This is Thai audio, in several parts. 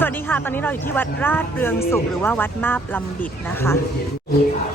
สวัสดีค่ะ ตอนนี้เราอยู่ที่วัดราชเรืองสุขหรือว่าวัดมาบลำบิดนะคะ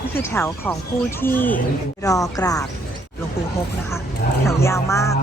นี่คือแถวของผู้ที่รอกราบหลวงปู่ฮกนะคะ แถวยาวมาก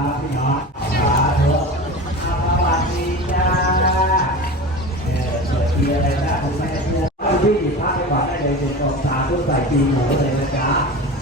ที่พระไปก่อนได้เลยเป็นกองสาธุใส่ปีหมูเลยนะจ๊ะ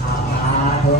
อาเธอ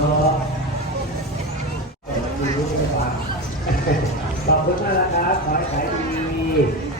ขอบคุณมากนะครับขอให้ขายดีมะพร้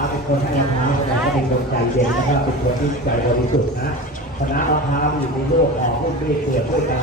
าวเป็นคนให้มะพร้าวแต่ก็เป็นคนใจเย็นนะครับเป็นคนที่ใจบริสุทธิ์นะคณะมะพร้าวอยู่ในโลกออกลูกเบี้ยเปลือกด้วยกัน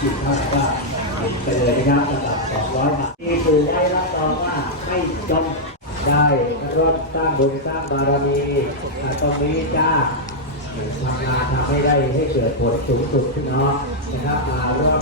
จิตเท่าไหร่ก็ไปเลยนะครับระดับสองร้อยบาทนี่คือได้รับรองว่าไม่จมได้แล้วก็สร้างบุญสร้างบารมีอ่ตรงนี้จ้าทำงานทำให้ได้ให้เกิดผลสูงสุดพี่น้องนะครับมาร่วม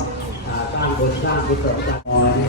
สร้างบุญสร้างกุศลกันอ๋อนี่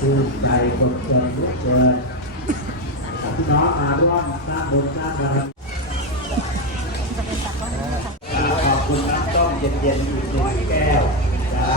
ชื่นใจคนเกินทุกเกินพี่ น้องมาร่วมสร้างบุญสร้างบารมีอ่าขอบคุณน้ำต้มเย็นๆอีกหนึ่งแก้วจ้า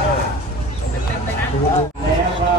แล้วก็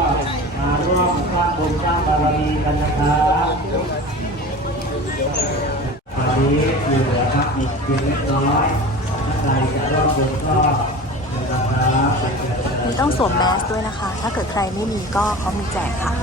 มาร่วมสร้างบุญสร้างบารมีกันนะครับตอนนี้เหลือครับอีกเพียงเล็กน้อยถ้าใครจะร่วมบุญก็นะครับไปกันเลยมีต้องสวมแมสด้วยนะคะ ถ้าเกิดใครไม่มีก็เขามีแจกค่ะ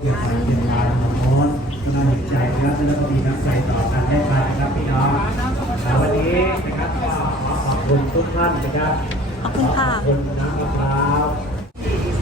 เกี่ยวกับเรื่องราวของโน้นก็น่าเห็นใจนะครับแล้วก็มีน้ำใจต่อกันได้ไปนะครับพี่น้องแล้ววันนี้นะครับก็ขอขอบคุณทุกท่านนะครับขอบคุณค่ะขอบคุณน้ำมะพร้าว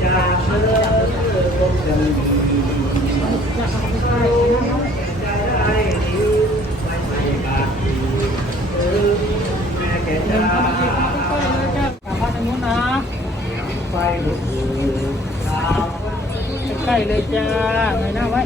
จากเมื่อคงจะมีใจได้ดีไม่ใช่การดีเออแม่แก่จ้า กลับบ้านทางนู้นนะ ไฟลุกอยู่ดาว ใกล้เลย จ้าหน่อยหน้าไว้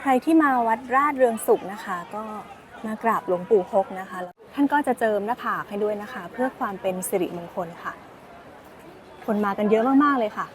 ใครที่มาวัดราชเรืองสุขนะคะ ก็มากราบหลวงปู่ฮกนะคะ ท่านก็จะเจิมหน้าผากให้ด้วยนะคะ เพื่อความเป็นสิริมงคลค่ะ คนมากันเยอะมาก ๆ เลยค่ะ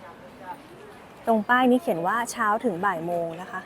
ตรงป้ายนี้เขียนว่าเช้าถึงบ่ายโมงนะคะ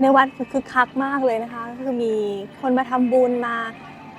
ในวัดคือคักมากเลยนะคะก็คือมีคนมาทำบุญมา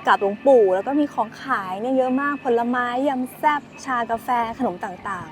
กับหลวงปู่ แล้วก็มีของขายเนี่ยเยอะมากผลไม้ยำแซบชากาแฟขนมต่าง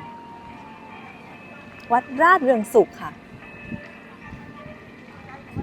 ๆ วัดราชเรืองสุขค่ะ น้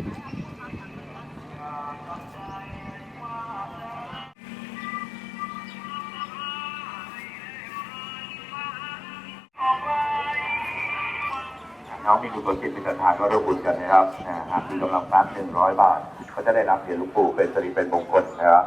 องมีกุศลจิตเป็นศรัทธาก็ร่วมบุญกันนะครับหากมีกำลังทรัพย์หนึ่งร้อยบาท ก็จะได้รับเหรียญหลวงปู่เป็นสิริเป็นมงคลนะครับ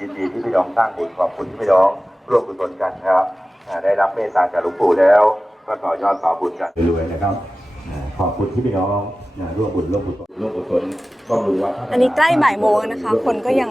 ยินดีที่พี่น้องสร้างบุญขอบคุณที่พี่น้องร่วมกุศลกันนะครับได้รับเมตตาจากหลวงปู่แล้ว ก็ต่อยอดต่อบุญกันรวยๆนะครับ ขอบคุณที่พี่น้องอ่าร่วมบุญร่วมกุศลร่วมกุศลก็รู้ว่าอันนี้ใกล้บ่ายโมงนะคะ คนก็ยัง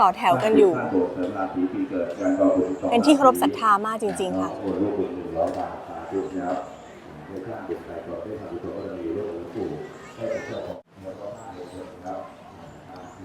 ต่อแถวกันอยู่ เป็นที่เคารพศรัทธามากจริง ๆ ค่ะเจ้าของแล้วก็ห้าหกคนครับ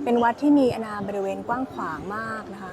เป็นวัดที่มีอาณาบริเวณกว้างขวางมากนะคะ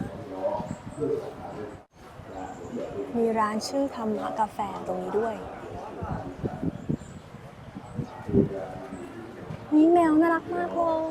มีร้านชื่อธรรมกาแฟตรงนี้ด้วย นี่แมวน่ารักมากเลย